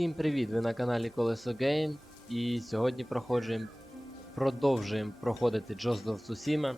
Всім привіт! Ви на каналі Колесо Гейм. І сьогодні продовжуємо проходити Ghost of Tsushima.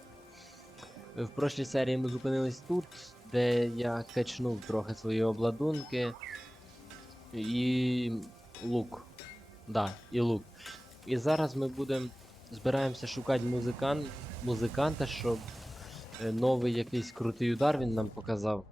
В прошлій серії ми зупинились тут, де я качнув трохи свої обладунки і лук. Да, і лук. І зараз ми будемо збираємося шукати музикан, музиканта, щоб е, новий якийсь крутий удар він нам показав.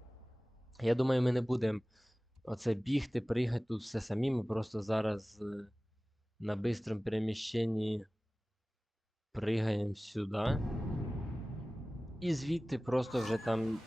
Я думаю, ми не будемо оце бігти, приїхати тут все самі. Ми просто зараз е, на бистрому переміщенні пригаємо сюди. І звідти просто вже там.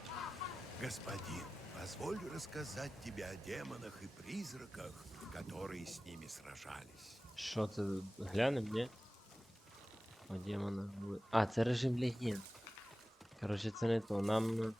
Господин, позволь рассказать тебе о демонах и призраках, которые с ними сражались. Що це? Глянемо, ні? О, демона. ви- А, це режим легенд. Коротше, це не то. Нам.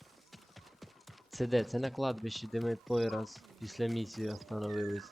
Це де? Це на кладбищі, де ми той раз після місії остановились.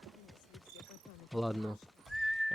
Ладно.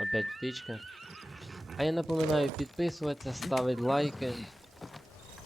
Опять птичка. А я напоминаю підписуватися, ставити лайки,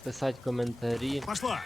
писати коментарі. Пошла!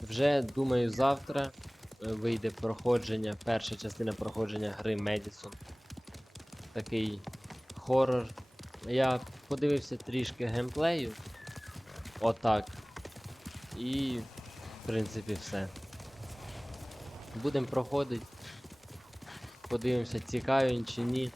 Вже думаю, завтра е, вийде проходження, перша частина проходження гри Медісон. Такий хорор. Я подивився трішки геймплею. Отак. І, в принципі, все. Будемо проходити. Подивимося, цікавий він чи ні.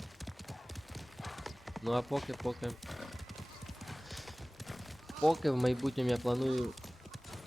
Ну а поки, поки. Поки в майбутньому я планую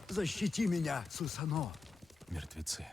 Защити меня, Сусано! Мертвецы.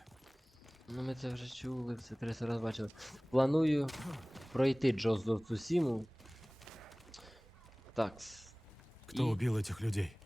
Ну, ми це вже чули, все 30 раз бачили. Планую пройти Джоз до Цусіму. Так. Кто И- убил этих людей?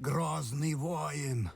Грозный воин.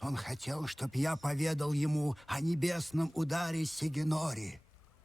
Он хотел, чтоб я поведал ему о небесном ударе Сигенори.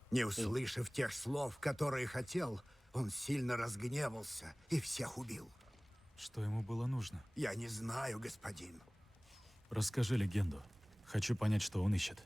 Не услышав тех слов, которые хотел, он сильно разгневался и всех убил. Что ему было нужно? Я не знаю, господин. Расскажи легенду. Хочу понять, что он ищет.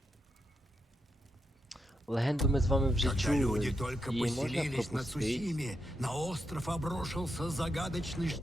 Легенду ми з вами вже Когда чули. люди только можна поселились на. Цусиме, на остров обрушился загадочный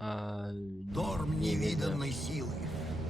А, знаю. невиданной силы.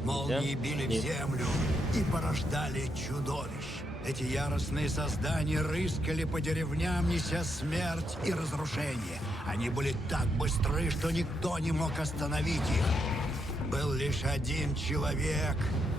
Молнии били в Нет. землю и порождали чудовищ. Эти яростные создания рыскали по деревням, неся смерть и разрушение. Они были так быстры, что никто не мог остановить их. Был лишь один человек,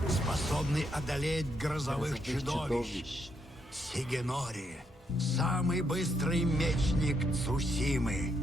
способный одолеть грозовых Грозовых чудовищ. Сигенори, самый быстрый мечник Цусимы.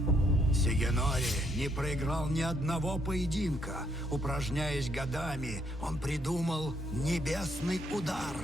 Сигенори не проиграл ни одного поединка. Упражняясь годами, он придумал небесный удар.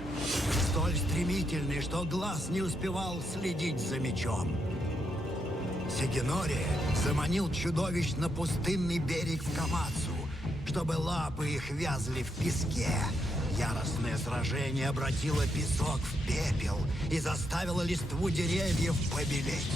Столь стремительный, что глаз не успевал следить за мечом. Сигенори заманил чудовищ на пустынный берег в Камацу, чтобы лапы их вязли в песке. Яростное сражение обратило песок в пепел и заставило листву деревьев побелеть.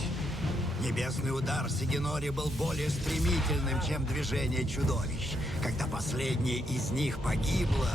Небесный удар Сигенори был более стремительным, чем движение чудовищ. Когда последнее из них погибло,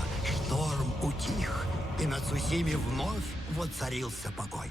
шторм утих, и на Цусиме вновь воцарился покой.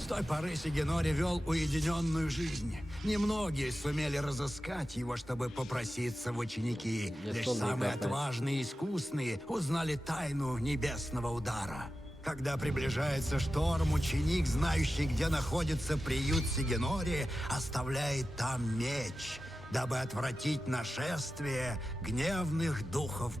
С той поры Сигенори вел уединенную жизнь. Немногие сумели разыскать его, чтобы попроситься в ученики. Лишь самые отважные и искусные узнали тайну небесного удара. Когда приближается шторм, ученик, знающий, где находится приют Сигенори, оставляет там меч, дабы отвратить нашествие гневных духов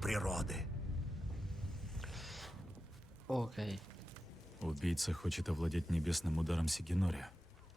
природы. Окей. Убийца хочет овладеть небесным ударом Сигинори.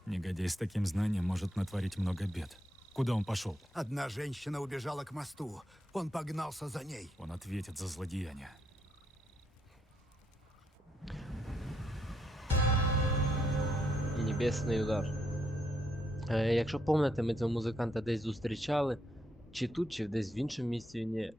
Негодяй с таким знанием может натворить много бед. Куда он пошел? Одна женщина убежала к мосту. Он погнался за ней. Он ответит за злодеяние. Небесний удар. Е, якщо пам'ятаєте, ми цього музиканта десь зустрічали. Чи тут, чи десь в іншому місці він є.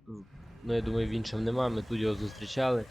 Ну, я думаю, в іншому нема, ми тут його зустрічали.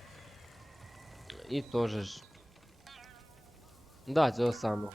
І теж ж. Да, цього самого.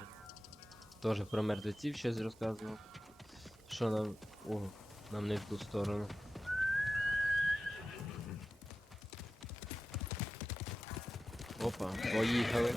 Теж про мертвеців щось розказував. Що нам. О, нам не в ту сторону. Опа, поїхали.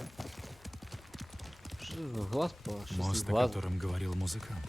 Що в глаз по? Щось Мост, в о глаз. котором говорил музыкант.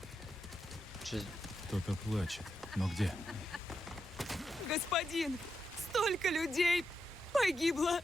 Щось Кто-то плачет. Но где? Господин, столько людей погибло.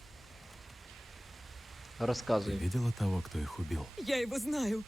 Ты Розказуй. видела того, кто их убил? Я его знаю.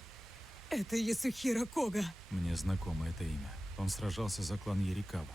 Это Ясухира Кога. Мне знакомо это имя. Он сражался за клан Ерикава.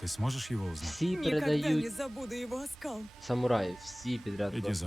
Ты сможешь его узнать? Всі Никогда не передають забуду его оскал. самураїв, всі підряд. Иди за просто.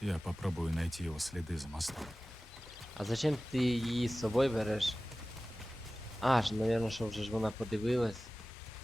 мной. Я попробую найти его следы за мостом. А зачем ти її з собою береш? А ж, напевно, що вже ж вона подивилась.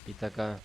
І така.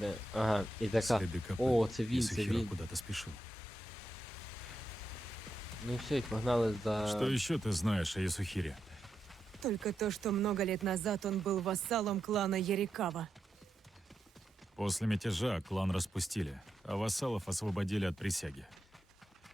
Де? Ага, і така. Следы копыт. О, це він, це Исухиро він. куда-то спешил. Ну і все, і погнали за. Что еще ты знаешь о Исухире? Только то, что много лет назад он был вассалом клана Ярикава. После мятежа клан распустили, а вассалов освободили от присяги.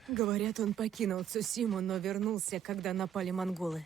Говорят, он покинул Цусиму, но вернулся, когда напали монголы.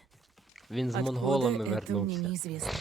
Він з Откуда монголами это мне вернувся. неизвестно.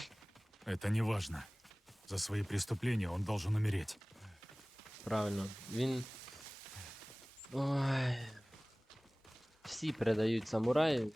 Это не важно. За свои преступления он должен умереть. Правильно. Він. Ой. Всі передають самураїв.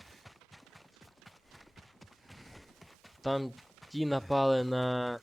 Там ті напали на.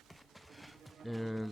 Е,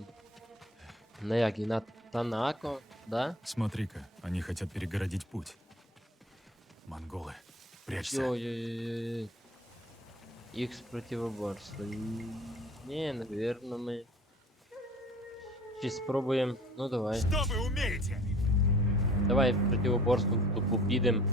на як і на Танако, да? Смотри-ка, они хотят перегородить путь. Монголы, прячься. Ой-ой-ой. Їх з противоборства. Ні, навірно, ми. Чи спробуємо. Ну давай. Что вы умеете? Давай противоборством в тупу підем.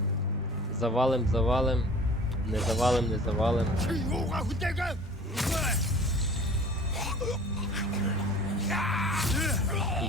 Завалим, завалим. Не завалим, не завалим.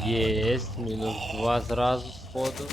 Єсть, мінус два зразу сходу.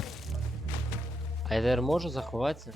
А я тепер можу заховатися?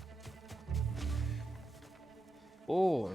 О,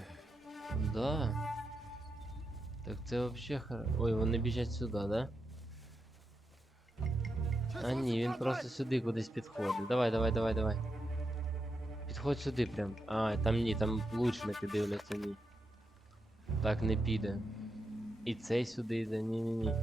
да. Так це вообще хар... Ой, вони біжать сюди, да? А ні, він просто сюди кудись підходить. Давай, давай, давай, давай. Підходь сюди прям. А, там ні, там лучники дивляться, ні. Так не піде. І цей сюди йде, ні-ні-ні.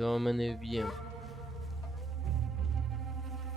Цього ми не вб'ємо.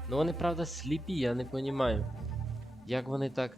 Ну вони правда сліпі, я не розумію. Як вони так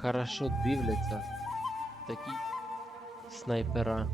хорошо дивляться. Такі снайпера.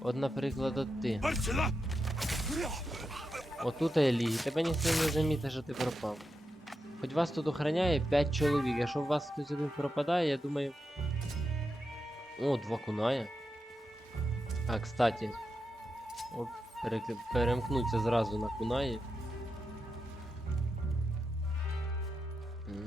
От, наприклад, от ти. Отут я ліг, тебе ніхто не замітить, що ти пропав. Хоч вас тут охороняє 5 чоловік, якщо у вас хтось один пропадає, я думаю. О, два куная. А, кстати. О, перек- перемкнуться зразу на кунаї.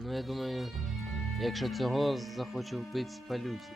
Ну, я думаю, якщо цього захочу вбити, спалюсь.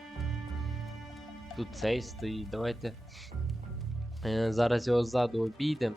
Тут цей стоїть, давайте. Е, зараз його ззаду обійдемо.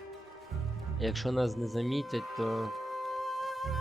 Якщо нас не замітять, то.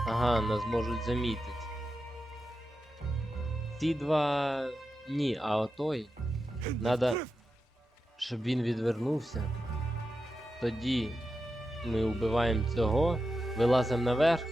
Ага, нас можуть замітити. Ці два. Ні, а отой. Надо, щоб він відвернувся. Тоді ми вбиваємо цього, вилазимо наверх,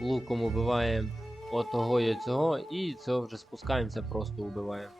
луком убиваємо отого і цього, і цього вже спускаємося, просто вбиваємо.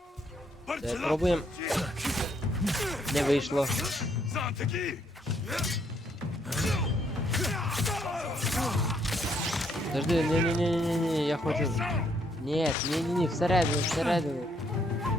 Пробуємо. Не вийшло. Подожди, не-не-не-не-не, я хочу. Нет, не-не-не, всередину, всередину.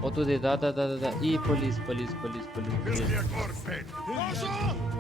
Отуди, да-да-да-да-да. І поліз, поліз, поліз, поліз, поліз.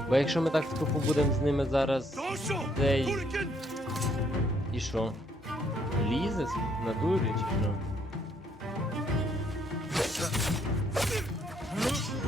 Бо якщо ми так трупу будемо з ними зараз. Цей. І що? Лізе на дурі чи що?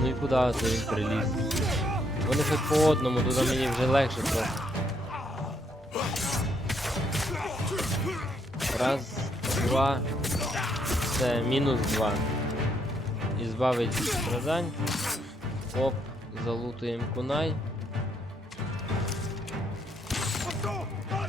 Ну і куди це він приліз? Вони хоч по одному, туди мені вже легше трохи. Раз, два. Це мінус два. І збавить від страдань. Оп, залутуємо кунай.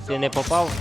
Ти не попав,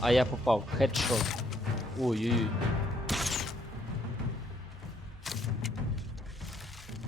а я попав. Хедшот. Ой-ой-ой.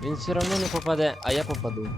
Він все одно не попаде, а я попаду.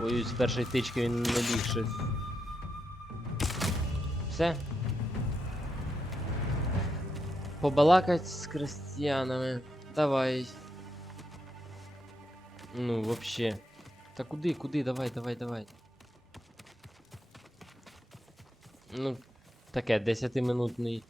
Ой, з першої тички він не ліг щось. Все. Побалакать з крестьянами. Давай. Ну, вообще. Та куди, куди? Давай, давай, давай. Ну, таке, 10-минутний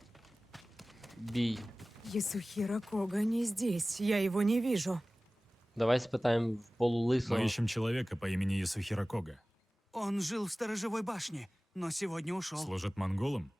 бій. Ясухира Кога не здесь. Я его не вижу. Давай спитаємо в полулисого. Мы ищем человека по имени Исухира Кога. Он жил в сторожевой башне, но сегодня ушел. Служит монголам?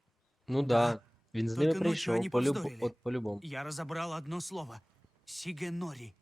Ну да. Він з ними Тільки ночью вони прийшов, полюб... повздорили. от по-любому. Я разобрал одно слово. Сигенори.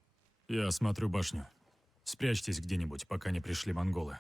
Я осмотрю башню. Спрячьтесь где-нибудь, пока не пришли монголы.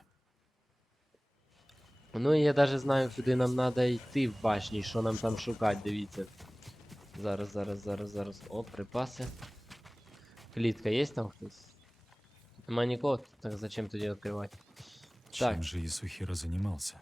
Ну і я навіть знаю, куди нам треба йти в башні, що нам там шукати, дивіться. Зараз, зараз, зараз, зараз. О, припаси. Клітка є там хтось? Нема нікого, так зачем тоді відкривати? Чем Так. же Исухира занимался?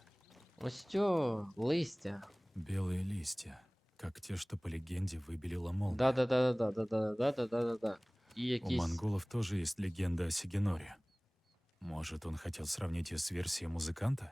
Ось цьо, листя. Белые листья, как те, что по легенде выбили Ламол. Да-да-да-да-да-да-да-да-да-да. І У якісь. монголов тоже есть легенда о Сигеноре. Может, он хотел сравнить ее с версией музыканта?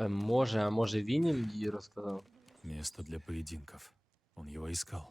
Е, Може, а може він їм її розказав? Место для поединков. Он его искал.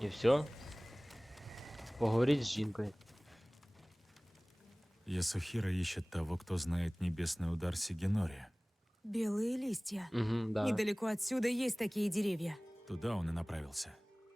І все. Поговоріть з жінкою. Ясухира ищет того, кто знает небесный удар Сигенори. Белые листья. Угу, да. Недалеко отсюда есть такие деревья. Туда он и направился.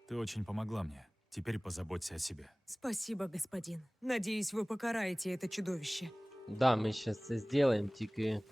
Ты очень помогла мне. Теперь позаботься о себе. Спасибо, господин. Надеюсь, вы покараете это чудовище. Да, ми зараз це зробимо, тільки.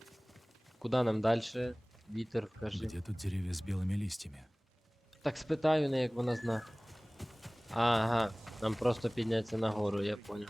Куди нам далі? Вітер, вкажи. Где тут деревья с белыми листьями? Так спитаю не як вона зна. Ага, нам просто піднятися нагору, я понял.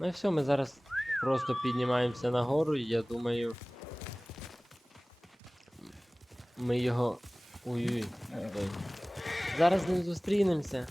Ну і все, ми зараз просто піднімаємося нагору, і я думаю. Ми його. Ой-ой. Зараз з ним зустрінемося.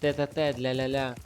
Те-те-те, для-ля-ля.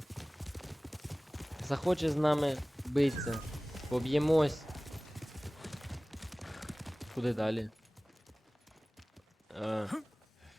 Захоче з нами битися. Поб'ємось. Куди далі? А,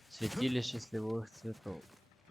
святилище сливових цвітов.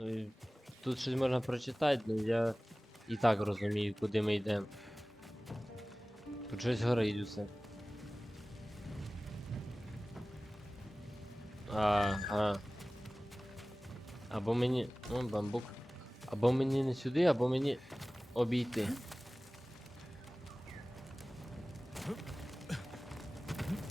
Е, Тут щось можна прочитати, але я і так розумію, куди ми йдемо. Тут щось горить усе. Ага. Або мені. О, бамбук. Або мені не сюди, або мені обійти.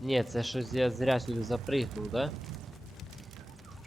Ні, це щось я зря сюди запригнув, да?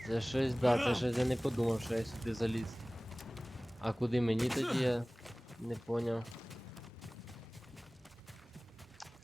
Це щось, да, це щось я не подумав, що я сюди заліз. А куди мені тоді я не поняв.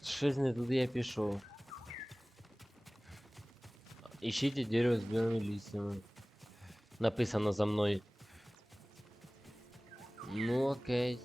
Щось не туди я пішов. Ищите дерево з білими листями. Написано за мною. Ну окей.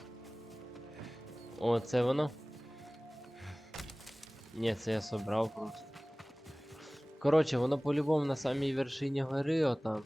О, це воно? Ні, це я собрав просто. Коротше, воно по-любому на самій вершині гори отам.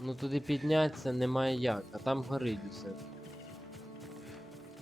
Ну туди піднятися немає як, а там горить усе.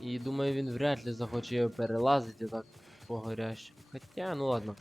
І думаю, він вряд ли захоче його перелазити так по горящу. Хоча, ну ладно.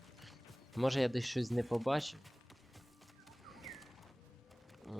Може я десь щось не побачив.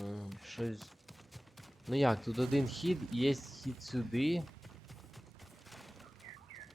М, Щось. Ну як, тут один хід, є хід сюди.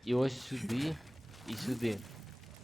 І ось сюди. І сюди.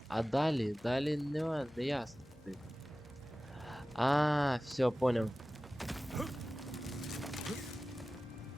А далі, далі нема, не ясно. А, все, понял.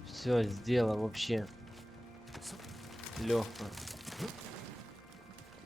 Все, сделал вообще. Легко.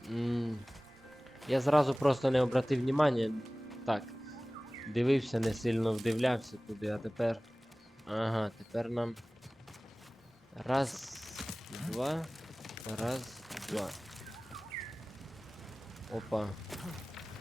М, Я зразу просто не обратив внимання. Так. Дивився, не сильно вдивлявся туди, а тепер. Ага, тепер нам. Раз, два, раз, два. Опа.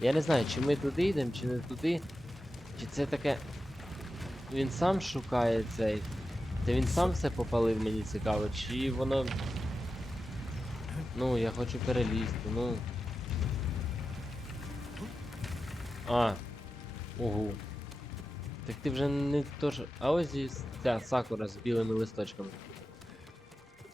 Я не знаю, чи ми туди йдемо, чи не туди. Чи це таке. Він сам шукає цей. Це він сам все попалив, мені цікаво, чи воно. Ну, я хочу перелізти, ну. А. Угу. Так ти вже не то ж. А ось і ця сакура з білими листочками.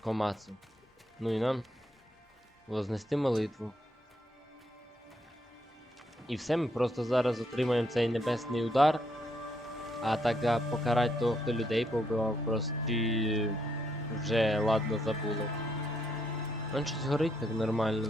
Комацу. Ну і нам. Вознести молитву. І все, ми просто зараз отримаємо цей небесний удар. А так а покарати того, хто людей повбивав, просто і вже ладно забуло. Он щось горить так нормально.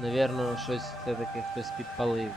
Навірно, щось все-таки хтось підпалив.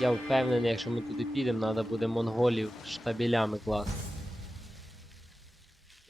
Я впевнений, якщо ми туди підемо, треба буде монголів штабелями класти.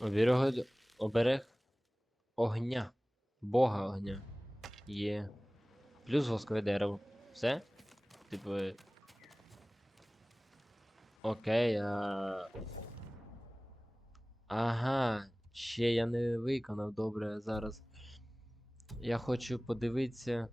Оберег... Оберег огня. Бога огня. Є. Плюс воскове дерево. Все? Типу. Окей, а. Ага, ще я не виконав добре зараз. Я хочу подивитися.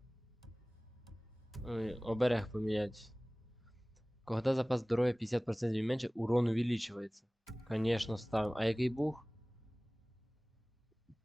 Ой, оберег поміняти. Когда запас здоров'я 50% менше, урон увеличивается. Конечно, ставим. А який бух?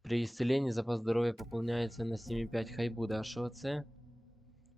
При исцелении запас здоров'я пополняється на 7,5 хай буде. А що це?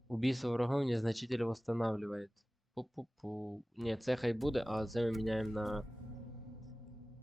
Убийство врагов незначительно восстанавливает. Пу-пу-пу. Ні, це хай буде, а це ми міняємо на.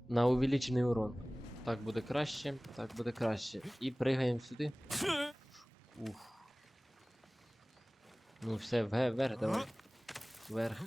На увеличений урон. Так буде краще, так буде краще. І пригаємо сюди. Уф. Ну все, вверх, давай. Вверх.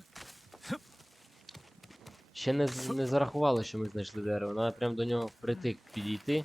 Ще не, не зарахували, що ми знайшли дерево. Треба прям до нього впритик підійти.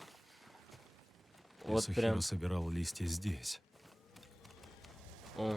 От Исухиро прям. собирал листья здесь. О.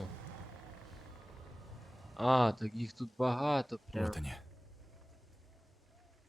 А, так їх тут багато прям. Вот они.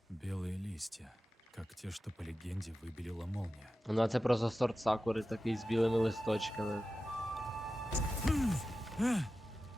Белые листья, как те, что по легенде выбелила молния. Ну, а це просто сорт сакури такий з білими листочками.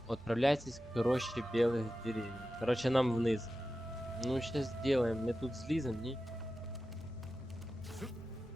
Отправляйтесь к роще белых деревьев. Короче, нам вниз. Ну, сейчас сделаем. Мы тут слизем, не?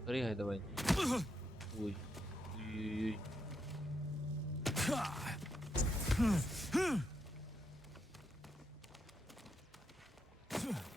Прыгай давай. Ой. Ой-ой-ой.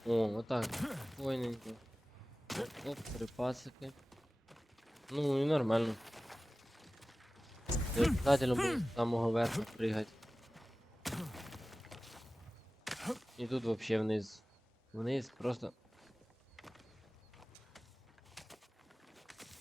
О, вот так. Спокойненько. Оп, оп, припасики. Ну и нормально. Не обязательно було з самого верху пригати. І тут вообще вниз. Вниз просто.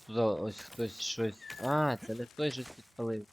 Туди ось хтось щось. А, це не хтось щось підпалив.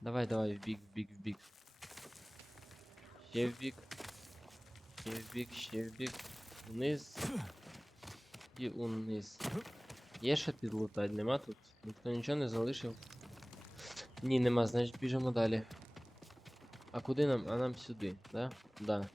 Давай, давай, в бік, в бік, в бік. Ще в бік. Ще в бік, ще в бік. Вниз. І униз. Є що підлутати, нема тут? Ніхто нічого не залишив. Ні, нема, значить біжимо далі. А куди нам? А нам сюди, да? Да.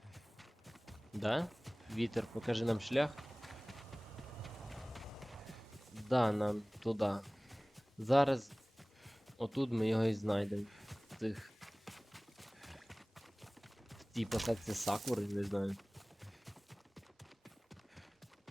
Да? Вітер, покажи нам шлях. Да, нам туди. Зараз отут ми його і знайдемо. В цих. В тій посадці сакури, не знаю.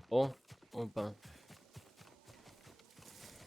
О, опа.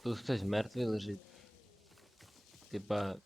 Тут хтось мертвий лежить. Типа.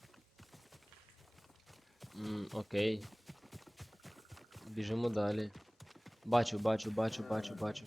М, окей. Біжимо далі. Бачу, бачу, бачу, бачу, бачу.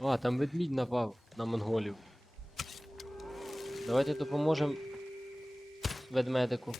А, там ведмідь напав на монголів. Давайте допоможемо ведмедику.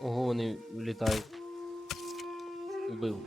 Ого, вони влітають. Вбив.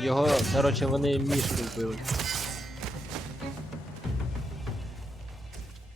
Його, короче, вони мішку вбили.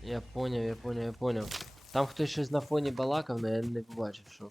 Я поняв, я поняв, я поняв. Там хтось щось на фоні балакав, але я не побачив, що.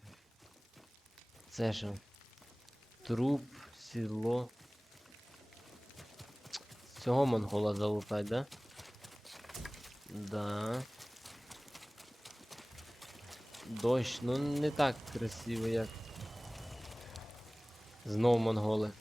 Це що? Труп, сідло. Цього монгола залутать, да? Да. Дощ, ну не так красиво, як. Знову монголи.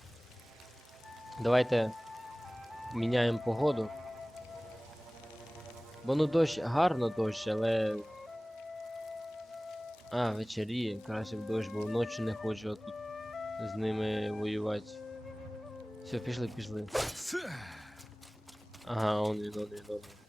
Давайте міняємо погоду. Бо ну дощ гарно дощ, але. А, вечеріє, краще б дощ, бо ночі не хочу тут з ними воювати. Все, пішли, пішли. Ага, он він, он він, он він.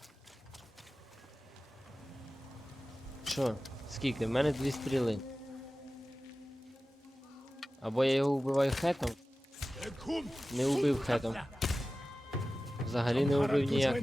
Що? Скільки? В мене дві стріли. Або я його вбиваю хетом. Не убив хетом. Взагалі не убив ніяк.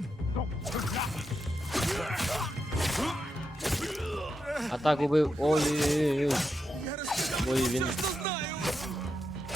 А так убив. Ой-ой-ой. Ой, він.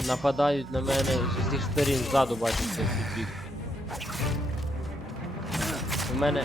Нападають на мене з усіх сторін ззаду бачиться бік. У мене.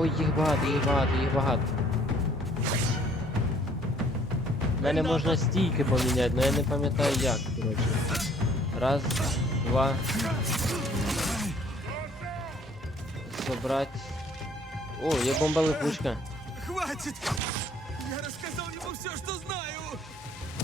Ой, їх багато, їх багато, їх багато. У мене можна стійки поміняти, але я не пам'ятаю як, коротше. Раз, два. Собрать. О, є бомба липучка. Хватит! Я рассказал ему все, что знаю!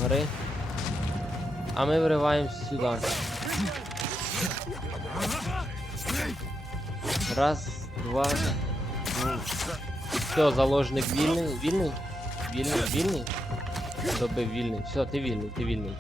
Гори. А ми вириваємось сюди. Раз, два. Все, заложник вільний. Вільний? Вільний, вільний? Добив вільний. Все, ти вільний, ти вільний.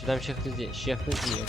Чи там ще хтось є? Ще хтось є.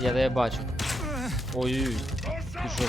Я тебе бачу. Ой-ой-ой. Що?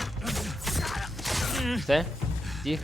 Все? Всіх?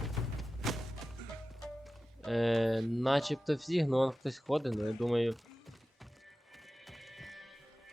Е, начебто всіх, ну он хтось ходить, ну я думаю.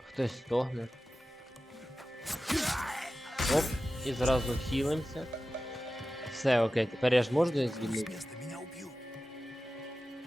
Хтось стогне. Оп, і зразу хілимося. Все, окей, тепер я ж можу звільнити?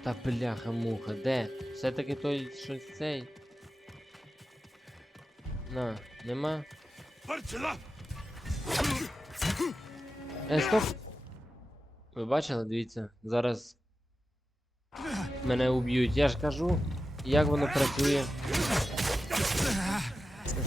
Та бляха муха, де? Все-таки той щось цей. На, нема. Е, стоп! Ви бачили, дивіться, зараз мене уб'ють. Я ж кажу, як воно працює.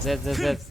Зет, зет, зет.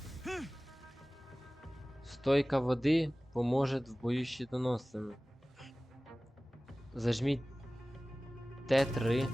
Стойка води поможе в бою з щитоносцями. Зажміть Т3.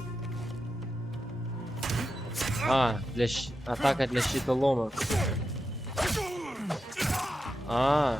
А, для щ... атака для щитолома. А,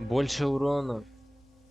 Больше урона.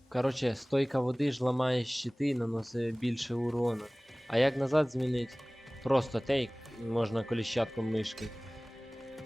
Короче, стойка води ж ламає щити і наносить більше урона. А як назад змінити? Просто тейк, можна коліщатком мишки.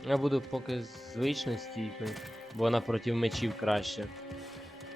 Я буду поки звичною стійкою, бо вона проти мечів краще.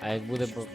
А як буде бо.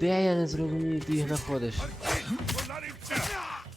Де я не зрозумію, ти їх знаходиш?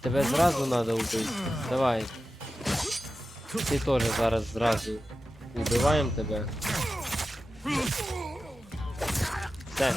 Тебе зразу треба вбити. Давай. Ти теж зараз зразу убиваємо тебе. Все.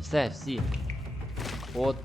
Все, всі. От.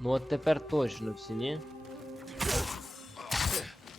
Ну от тепер точно всі, ні?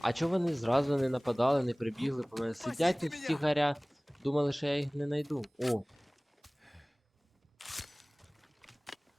А чого вони зразу не нападали, не прибігли по мене? Сидять тут втіхаря, думали, що я їх не знайду. О.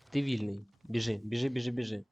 Ти вільний. Біжи, біжи, біжи, біжи.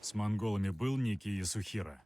С монголами был некий Исухира.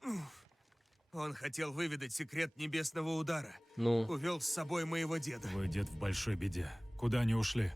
Он хотел выведать секрет небесного удара. Ну, Увел с собой моего деда. Твой дед в большой беде. Куда они ушли?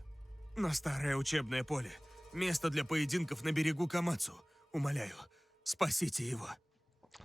На старое учебное поле. Место для поединков на берегу Камацу. Умоляю, спасите его.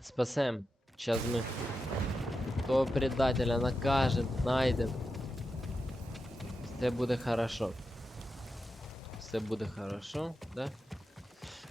спасем. Сейчас мы того предателя накажем, найдем. Все буде хорошо. Все буде хорошо, да?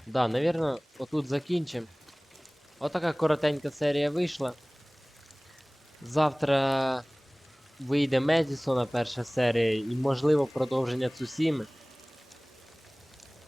Да, наверное, отут закінчимо. Отака коротенька серія вийшла. Завтра вийде Медісона перша серія і, можливо, продовження Цусіми.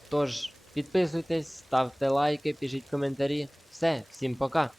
Тож, Підписуйтесь, ставте лайки, пишіть коментарі. Все, всім пока!